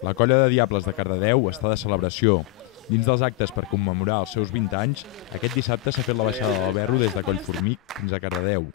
La colla de Diables de Cardedeu està de celebració. Dins dels actes per commemorar els seus 20 anys, aquest dissabte s'ha fet la baixada del Berro des de Collformic fins a Cardedeu.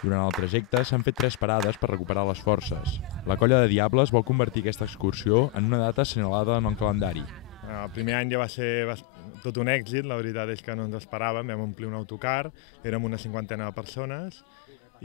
Durant el trajecte s'han fet tres parades per recuperar les forces. La colla de Diables vol convertir aquesta excursió en una data assenyalada en el calendari. El primer any ja va ser tot un èxit, la veritat és que no ens esperàvem, vam omplir un autocar, érem una cinquantena de persones,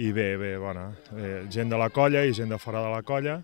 i bé, bé, bona, bé, gent de la colla i gent de fora de la colla,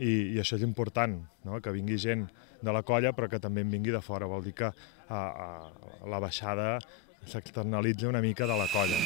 i, i això és important, no? que vingui gent de la colla però que també en vingui de fora, vol dir que a, a, la baixada s'externalitza una mica de la colla.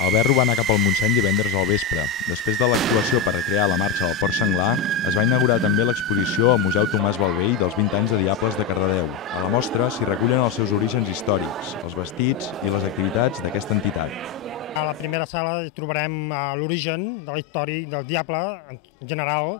El Berro va anar cap al Montseny divendres al vespre. Després de l'actuació per recrear la marxa del Port Senglar, es va inaugurar també l'exposició al Museu Tomàs Balvell dels 20 anys de Diables de Cardedeu. A la mostra s'hi recullen els seus orígens històrics, els vestits i les activitats d'aquesta entitat. A la primera sala hi trobarem l'origen de la història del Diable en general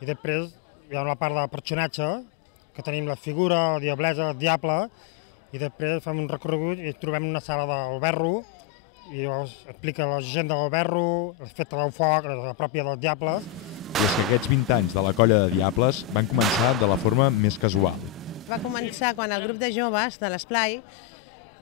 i després hi ha una part de personatge que tenim la figura, la diablesa, el diable i després fem un recorregut i trobem una sala del berro i llavors explica la gent del berro, l'efecte del foc, la pròpia dels diables. I és que aquests 20 anys de la colla de Diables van començar de la forma més casual. Va començar quan el grup de joves de l'Esplai,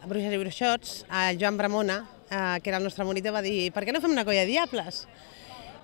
Bruixes i Bruixots, el Joan Bramona, eh, que era el nostre monitor, va dir per què no fem una colla de diables?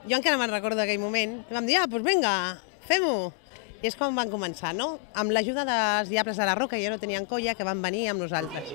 Jo encara me'n recordo d'aquell moment. I vam dir, ah, doncs vinga, fem-ho. I és com van començar, no? Amb l'ajuda dels Diables de la Roca, ja no tenien colla, que van venir amb nosaltres.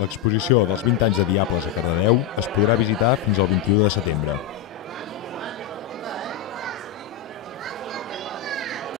L'exposició dels 20 anys de Diables a Cardedeu es podrà visitar fins al 21 de setembre.